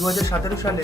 হাজার সতেরো সালে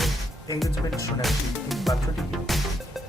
এঙ্গেজমেন্ট সোনাক্ষী এই পাত্রটিকে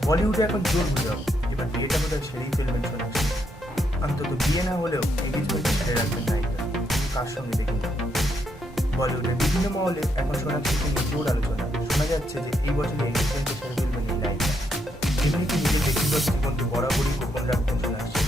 বলিউডে এখন জোর গুজব এবার বিয়েটা বোধহয় সেরেই ফেলবেন সোনাক্ষী অন্তত বিয়ে না হলেও এঙ্গেজমেন্ট ছেড়ে রাখবেন নায়িকা। কার সঙ্গে দেখুন বলিউডের বিভিন্ন মহলে এখন সোনাক্ষীকে নিয়ে জোর আলোচনা। শোনা যাচ্ছে যে এই বছরে এঙ্গেজমেন্টে ছেড়ে ফেলবেন এই নায়িকা। এমনিকে নিজের ব্যক্তিগত জীবনকে বরাবরই গোপন রাখতেন সোনাক্ষী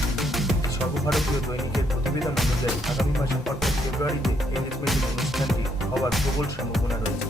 সর্বভারতীয় দৈনিকের প্রতিবেদন অনুযায়ী আগামী মাসে অর্থাৎ ফেব্রুয়ারিতে এঙ্গেজমেন্টের অনুষ্ঠানটি হওয়ার প্রবল সম্ভাবনা রয়েছে।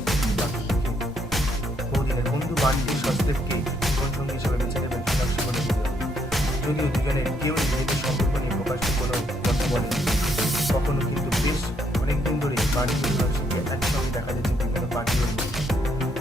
বহুদিনের বন্ধু জীবনসঙ্গী হিসেবে বেছে নেবেন বলে দিল যদিও দুজনের কেউ নিজেদের সম্পর্ক নিয়ে প্রকাশ্যে কোনো কথা বলেনি কখনো কিন্তু বেশ অনেকদিন ধরে বাণিজ্য সোনাক্ষীকে একসঙ্গে দেখা যাচ্ছে বিভিন্ন পার্টি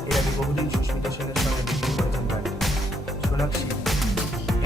এর আগে বহুদিন সুস্মিতা সেনের সঙ্গে মিটিং করেছেন বাণী সোনাক্ষী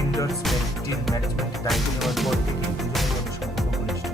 এন্ডোর্সমেন্ট টিম ম্যানেজমেন্ট দায়িত্ব নেওয়ার পর থেকে দুজনের মধ্যে সম্পর্ক ঘনিষ্ঠ।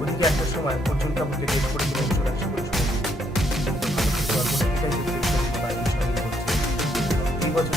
ওদিকে একটা সময় অর্জুন কাপুরকে ডেট করেছিলেন সোনাক্ষী বলে গেছে।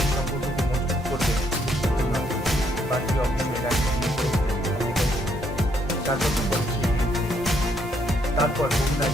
তারপর নাম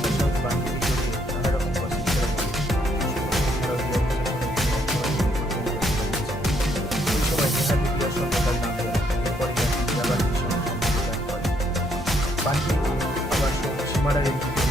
দেয় এরপরে আবার ভীষণ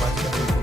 মাঝখানে